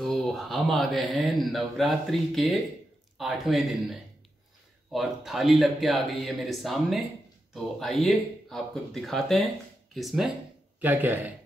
तो हम आ गए हैं नवरात्रि के आठवें दिन में। और थाली लग के आ गई है मेरे सामने। तो आइए आपको दिखाते हैं कि इसमें क्या क्या है।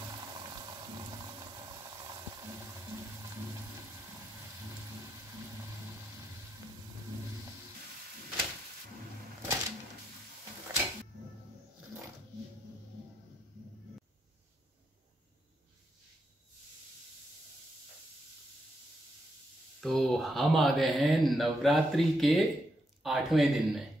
तो हम आ गए हैं नवरात्रि के आठवें दिन में।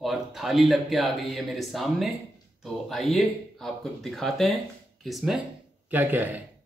और थाली लग के आ गई है मेरे सामने। तो आइए आपको दिखाते हैं कि इसमें क्या क्या है।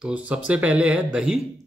तो सबसे पहले है दही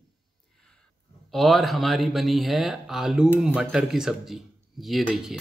और हमारी बनी है आलू मटर की सब्ज़ी। ये देखिए।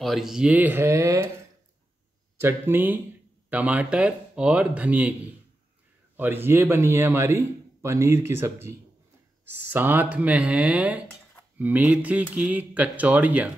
और ये है चटनी, टमाटर और धनिए की। और ये बनी है हमारी पनीर की सब्ज़ी। साथ में है मेथी की कचौड़ियाँ।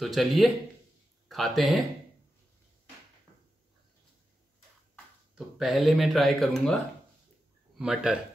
तो चलिए खाते हैं। तो पहले मैं ट्राई करूँगा मटर।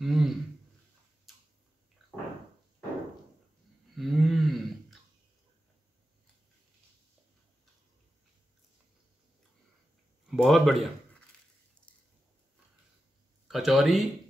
हम्म हम्म बहुत बढ़िया। कचौरी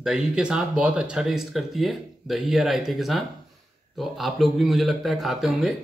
दही के साथ बहुत अच्छा टेस्ट करती है, दही या रायते के साथ। तो आप लोग भी मुझे लगता है खाते होंगे।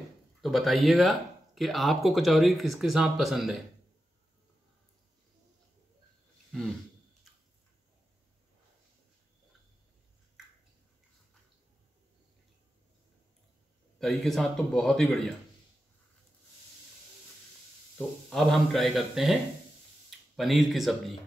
तो बताइएगा कि आपको कचौरी किसके साथ पसंद है? हम्म। दही के साथ तो बहुत ही बढ़िया। तो अब हम ट्राई करते हैं। पनीर की सब्ज़ी।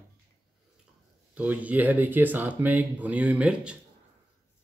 तो ये है देखिए, साथ में एक भुनी हुई मिर्च।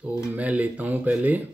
तो मैं लेता हूँ पहले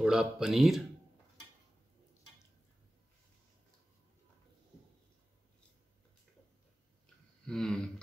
थोड़ा पनीर। हम्म।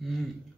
हम्म।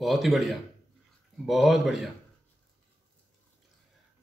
बहुत ही बढ़िया, बहुत बढ़िया।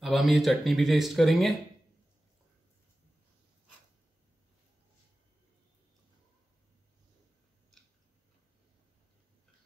अब हम ये चटनी भी टेस्ट करेंगे।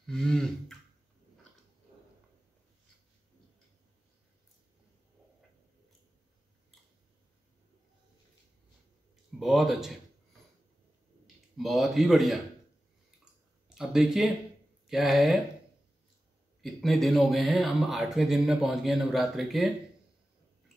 हम्म। बहुत अच्छे, बहुत ही बढ़िया। अब देखिए क्या है इतने दिन हो गए हैं, हम आठवें दिन में पहुँच गए नवरात्र के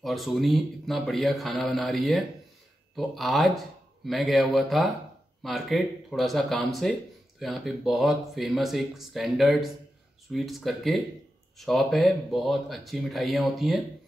और सोनी इतना बढ़िया खाना बना रही है। तो आज मैं गया हुआ था मार्केट थोड़ा सा काम से तो यहाँ पे बहुत फ़ेमस एक स्टैंडर्ड स्वीट्स करके शॉप है, बहुत अच्छी मिठाइयाँ होती हैं।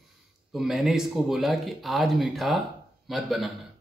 तो मैंने इसको बोला कि आज मीठा मत बनाना।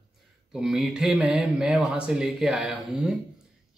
तो मीठे में मैं वहाँ से लेके आया हूँ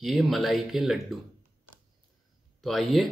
ये मलाई के लड्डू। तो आइए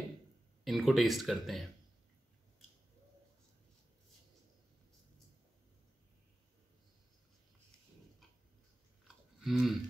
इनको टेस्ट करते हैं। हम्म।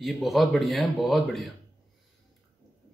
ये बहुत बढ़िया है, बहुत बढ़िया।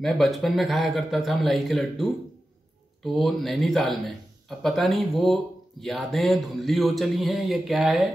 मैं बचपन में खाया करता था, मलाई के लड्डू। तो नैनीताल में। अब पता नहीं वो यादें धुंधली हो चली हैं या क्या है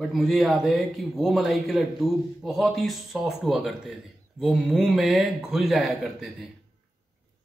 बट मुझे याद है कि वो मलाई के लड्डू बहुत ही सॉफ्ट हुआ करते थे। वो मुँह में घुल जाया करते थे।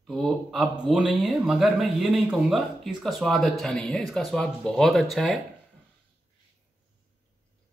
तो अब वो नहीं है, मगर मैं ये नहीं कहूँगा कि इसका स्वाद अच्छा नहीं है। इसका स्वाद बहुत अच्छा है।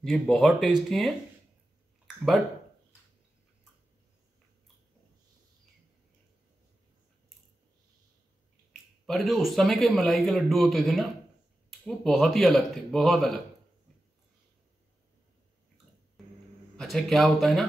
ये बहुत टेस्टी है बट पर जो उस समय के मलाई के लड्डू होते थे ना, वो बहुत ही अलग थे, बहुत अलग। अच्छा क्या होता है ना,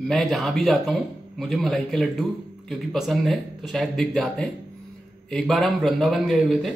मैं जहाँ भी जाता हूँ, मुझे मलाई के लड्डू क्योंकि पसंद है तो शायद दिख जाते हैं। एक बार हम वृंदावन गए हुए थे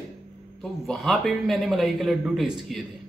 तो वहाँ पे भी मैंने मलाई के लड्डू टेस्ट किए थे।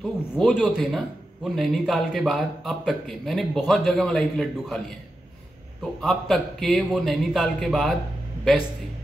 तो वो जो थे ना, वो नैनीताल के बाद, अब तक के, मैंने बहुत जगह मलाई के लड्डू खा लिए हैं। तो अब तक के वो नैनीताल के बाद बेस्ट थे।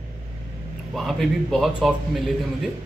वहाँ पे भी बहुत सॉफ्ट मिले थे मुझे।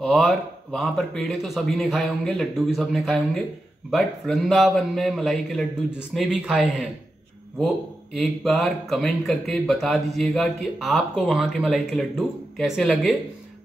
और वहाँ पर पेड़े तो सभी ने खाए होंगे, लड्डू भी सबने खाए होंगे बट वृंदावन में मलाई के लड्डू जिसने भी खाए हैं, वो एक बार कमेंट करके बता दीजिएगा कि आपको वहाँ के मलाई के लड्डू कैसे लगे,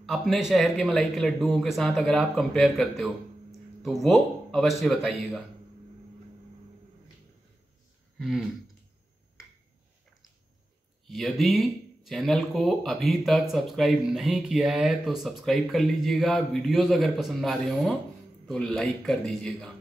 अपने शहर के मलाई के लड्डुओं के साथ अगर आप कंपेयर करते हो तो वो अवश्य बताइएगा। हम्म। यदि चैनल को अभी तक सब्सक्राइब नहीं किया है तो सब्सक्राइब कर लीजिएगा। वीडियोस अगर पसंद आ रहे हो तो लाइक कर दीजिएगा।